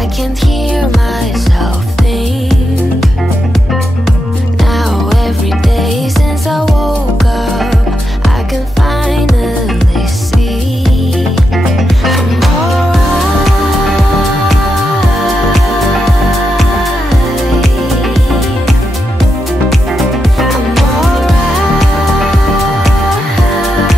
I can't hear myself.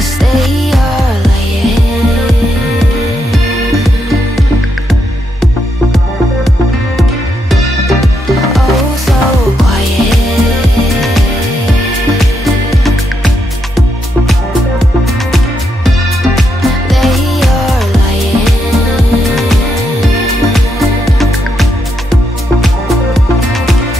stay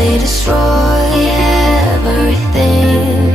They destroy everything.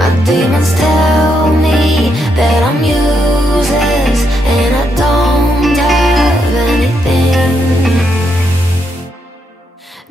My demons tell me that I'm useless And I don't have anything.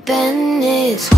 Then it's